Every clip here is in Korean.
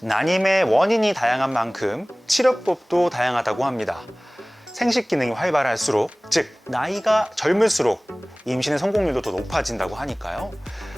난임의 원인이 다양한 만큼 치료법도 다양하다고 합니다. 생식 기능이 활발할수록, 즉 나이가 젊을수록 임신의 성공률도 더 높아진다고 하니까요.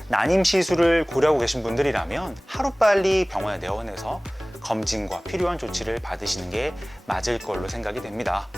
난임 시술을 고려하고 계신 분들이라면 하루빨리 병원에 내원해서 검진과 필요한 조치를 받으시는 게 맞을 걸로 생각이 됩니다.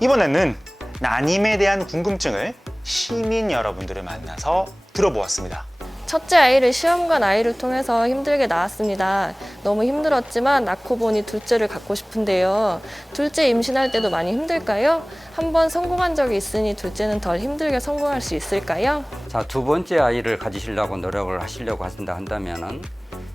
이번에는 난임에 대한 궁금증을 시민 여러분들을 만나서 들어보았습니다. 첫째 아이를 시험관 아이를 통해서 힘들게 낳았습니다. 너무 힘들었지만 낳고 보니 둘째를 갖고 싶은데요. 둘째 임신할 때도 많이 힘들까요? 한번 성공한 적이 있으니 둘째는 덜 힘들게 성공할 수 있을까요? 자, 두 번째 아이를 가지시려고 노력을 하시려고 하신다 한다면은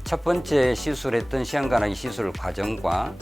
첫 번째 시술했던 시험관하기 시술 과정과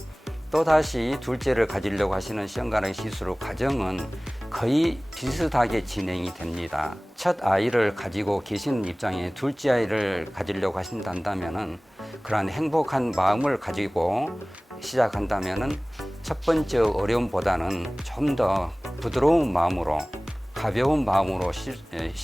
또 다시 둘째를 가지려고 하시는 시험관하기 시술 과정은 거의 비슷하게 진행이 됩니다. 첫 아이를 가지고 계시는 입장에 둘째 아이를 가지려고 하신다면은 그러한 행복한 마음을 가지고 시작한다면은 첫 번째 어려움보다는 좀 더 부드러운 마음으로 가벼운 마음으로 시,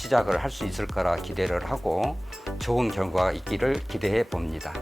작을 할 수 있을 거라 기대를 하고 좋은 결과가 있기를 기대해 봅니다.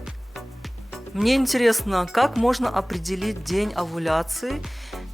Мне интересно, как можно определить день овуляции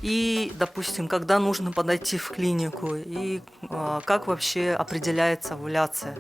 и, допустим, когда нужно подойти в клинику и э, как вообще определяется овуляция?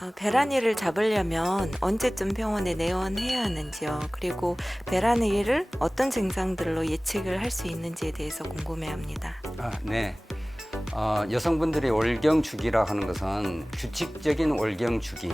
아, 배란이를 잡으려면 언제쯤 병원에 내원해야 하는지요. 그리고 배란이를 어떤 증상들로 예측을 할 수 있는지에 대해서 궁금해합니다. 아, 네. 어, 여성분들이 월경 주기라 하는 것은 규칙적인 월경 주기.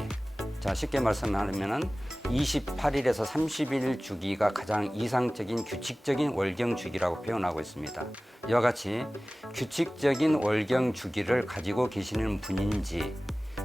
자, 쉽게 말씀하면은 28일에서 30일 주기가 가장 이상적인 규칙적인 월경 주기라고 표현하고 있습니다. 이와 같이 규칙적인 월경 주기를 가지고 계시는 분인지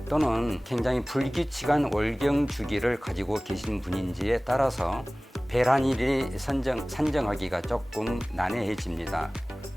또는 굉장히 불규칙한 월경 주기를 가지고 계신 분인지에 따라서 배란일이 선정, 산정하기가 조금 난해해집니다.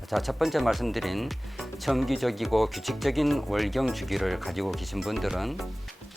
자, 첫 번째 말씀드린 정기적이고 규칙적인 월경 주기를 가지고 계신 분들은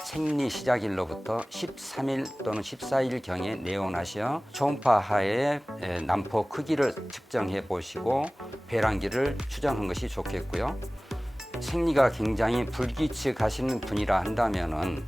생리 시작일로부터 13일 또는 14일 경에 내원하셔 초음파 하에 에, 난포 크기를 측정해 보시고 배란기를 추정한 것이 좋겠고요. 생리가 굉장히 불규칙하시는 분이라 한다면은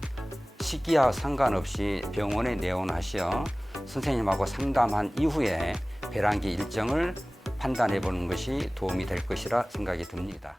시기와 상관없이 병원에 내원하셔 선생님하고 상담한 이후에 배란기 일정을 판단해 보는 것이 도움이 될 것이라 생각이 듭니다.